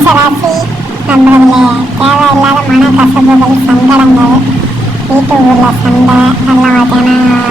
மேஷராசி நம்மள தேவையில்லாத மன கசப்புகள் சங்கடங்கள் வீட்டு ஊரில் சண்டை எல்லாம் வகையான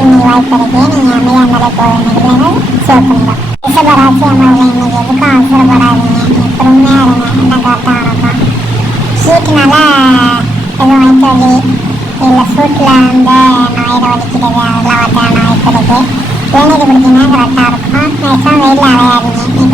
இன்னைக்கு வாய்ப்பு இருக்கு. நீங்கள் அமைதியாக இருந்தாலே போதும். நிகழ்வுகள் சிவப்பு நிறம் ரிஷபராசி அம்மாவில் இன்னைக்கு எதுக்கும் அவசரப்படாதீங்க. பொறுமையாக இருங்க எல்லாம் கரெக்டாக நடக்கும் ஹீட்னால எதுவும் வயிற்று வலி இல்லை சூட்டில் வந்து நோயில் வலிக்கிறது அதெல்லாம் வகையான வாய்ப்பு இருக்கு இளநீர் குடிச்சிங்கன்னா கரெக்டாக இருக்கும். மேக்ஸிமம் வெயிலில் அலையாதீங்க.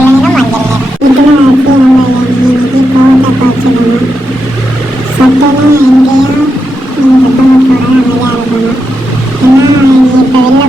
இப்போ வெளில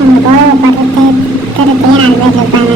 உங்கள் கோவப்படுறது திருத்தையே நாலு பேர் இருப்பாங்க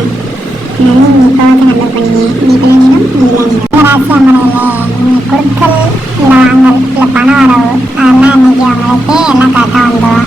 அதனால நீங்கள் கோவத்தை கண்ட்ரோல் பண்ணீங்க இன்னைக்கு நேரம் இல்லை நேரம் ராசி அமரையில் கொடுக்கல் இல்லை வாங்கல் இல்லை பண வரவு அதெல்லாம் இன்னைக்கு அவங்களுக்கு எல்லாம் கரெக்டாக வந்துடும்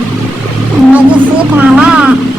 இன்னைக்கு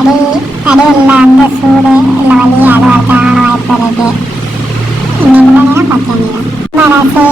அடி அடியில் வந்து சூடு இல்லை வலி அது வாய்ப்பு இருக்குது இன்னைக்கு பச்சை ராசி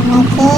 இன்னைக்கு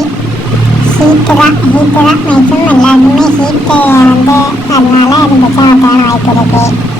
ஹீட்டு தான் ஹீட்டு தான் மேக்ஸிமம் எல்லாருக்குமே ஹீட்டு வந்து அதனால இருந்துச்சு வரக்கான வாய்ப்பு இருக்குது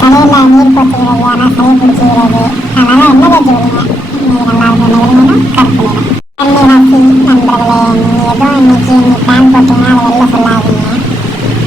தலையில் நீர் கொத்துகிறது ஆனால் சளி பிடிச்சிக்கிறது அதனால் என்ன தேய்ச்சி விடுங்க இன்னைக்கு நல்லா இருக்கும் கரெக்ட் பண்ணிடும் நிறம் கன்னி நண்பர்களே நீங்கள் எதுவும் இன்னைக்கு நீங்கள் பிளான் போட்டீங்கன்னா அதை வெளில சொல்லாதீங்க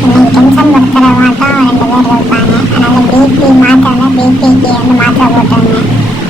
இன்னைக்கு டென்ஷன் படுத்துற மாட்டோம் ரெண்டு பேர் இருப்பாங்க அதனால் பிபி மாத்திரை பிபிக்கு வந்து மாத்திரை போட்டுருங்க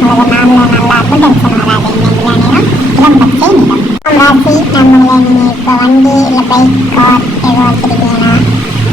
உங்களுக்கு நாளில் நல்லா இருக்கும் டென்ஷன் வராது இன்னைக்கு நேரம் இளம் பச்சை நிறம் ராசி நம்மள நீங்கள் இப்போ வண்டி இல்லை பைக் கார் ஏதோ வச்சுருக்கீங்கன்னா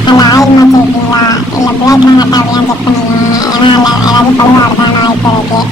அந்த ஆயில் மாற்றிருக்கீங்களா இல்லை பிரேக் கரெக்டாக அப்படியே செக் பண்ணிக்கோங்க ஏன்னா அதில் ஏதாவது பழுவாக இருக்கான வாய்ப்பு இருக்குது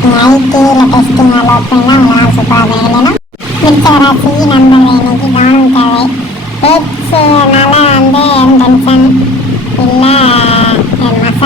நீங்கள் ஐடி இல்லை டெஸ்டிங் அதில் ஒர்க் பண்ணால் உங்களால் சூப்பராக இல்லைன்னா மிச்ச ராசி நண்பர்கள் இன்னைக்கு கவனம் தேவை. பேச்சுனால வந்து டென்ஷன் இல்லை. மச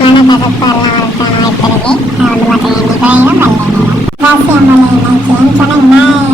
மனக்கசப்பு எல்லாம் வாய்ப்பு இருக்குது அது வந்து பார்த்தீங்க இன்னைக்கு நேரம் ராசி அம்மனை இன்னைக்கு சொன்னால் விநாயகரை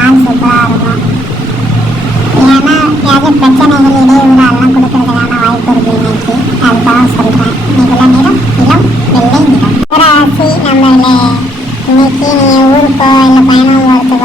வாங்க நாள் சூப்பராக இருக்கும் ஏன்னா ஏதாவது பிரச்சனைகள் இடையூறு கொடுக்கறதுக்கான வாய்ப்பு இருக்கு இன்னைக்கு அதுக்காக இன்னைக்குள்ள நிறம் இளம் வெள்ளை நிறம் ராசி நம்மள இன்னைக்கு ஊருக்கோ இல்லை பயணம் வந்து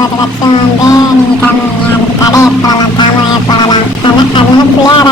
கிளம்புவீங்க அதுக்கு ஏற்படலாம் ஏற்படலாம் அதனால் அதனால பிள்ளையார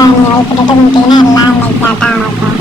எல்லாம் இன்னைக்கு கரெக்டாக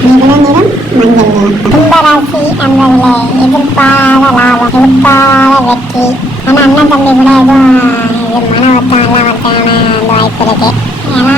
இன்னைக்குள்ள நிறம் மஞ்சள் நிறம் கும்ப ராசி நம்மள எதிர்பாராத லாபம் எதிர்பாராத வெற்றி ஆனால் அண்ணன் தம்பி கூட எதுவும் இது மன வருத்தம் எல்லாம் வருத்தமான அந்த வாய்ப்பு இருக்கு. ஏன்னா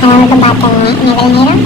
அதை மட்டும் பார்த்துங்க நிகழ் நேரம்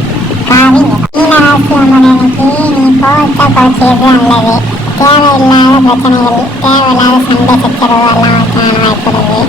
காவி நிறம் ராசி அம்மனுக்கு நீ கோவத்தை குறைச்சியது நல்லது. தேவையில்லாத பிரச்சனைகள் தேவையில்லாத சண்டை சச்சரவு எல்லாம் வருத்தமான வாய்ப்பு இருக்கு.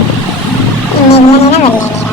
இன்னைக்கு நேரம் வெள்ளை நேரம்